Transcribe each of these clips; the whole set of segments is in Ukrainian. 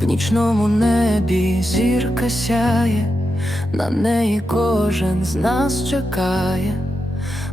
В нічному небі зірка сяє, на неї кожен з нас чекає,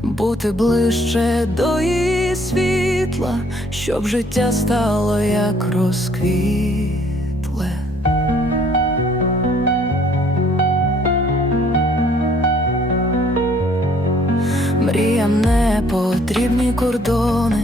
бути ближче до її світла, щоб життя стало як розквітле. Мріям не потрібні кордони,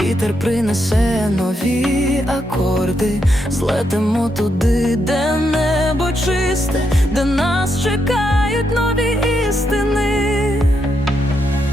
вітер принесе нові акорди, злетимо туди, де небо чисте, де нас чекають нові істини.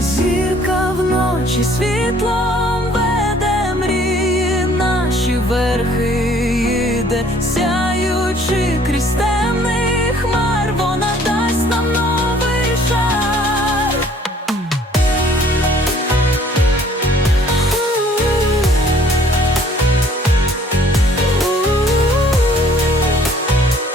Зірка вночі світлом веде мрії, наші верхи їде, сяючи крізь темний хмар,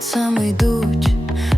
Вулицями йдуть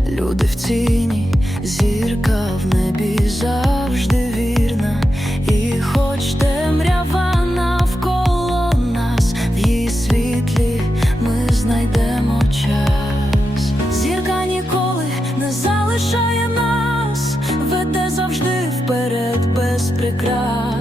люди в ціні, зірка в небі завжди вірна, і хоч темрява навколо нас, в її світлі ми знайдемо час. Зірка ніколи не залишає нас, веде завжди вперед без прикрас.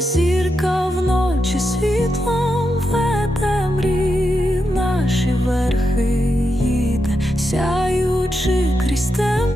зірка вночі світлом.